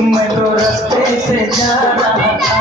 मैं तो रास्ते से जा रहा था।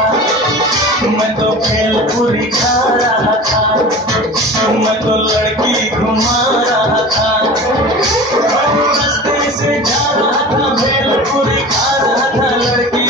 मैं तो भेलपुरी खा रहा था। मैं तो लड़की घुमा रहा था। रास्ते से जा रहा था भेलपुरी खा रहा था। लड़की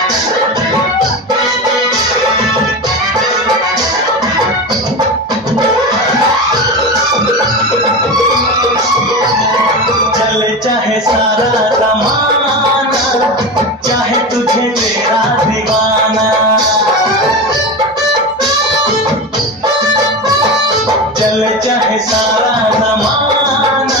चले चाहे सारा जमाना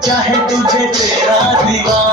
चाहे तुझे तेरा दीवाना।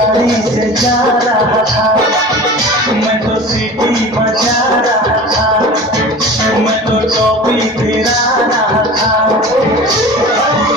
गाड़ी से जा रहा था मैं तो सीटी बजा रहा था मैं तो टॉपी फिरा रहा था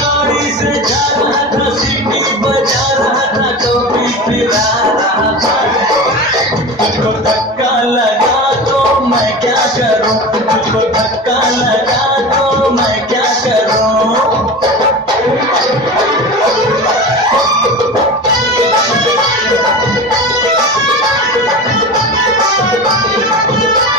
गाड़ी से जा रहा था सीटी बजा रहा था टॉपी फिरा रहा था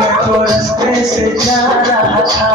मैं तो रास्ते से जा रहा था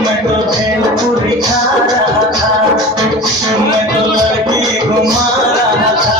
मैं तो भेलपुरी खा रहा था मैं तो लड़की घुमा रहा था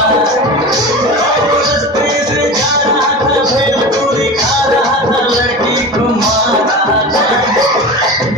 रास्ते से जा रहा था भेलपुरी खा रहा था लड़की घुमा रहा था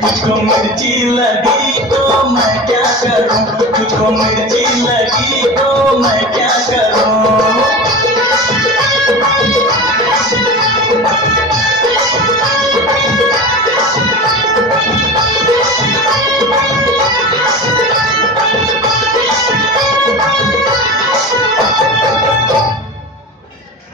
तुझको मिर्ची लगी तो मैं क्या करूँ? तुझको मिर्ची लगी तो मैं क्या करूँ?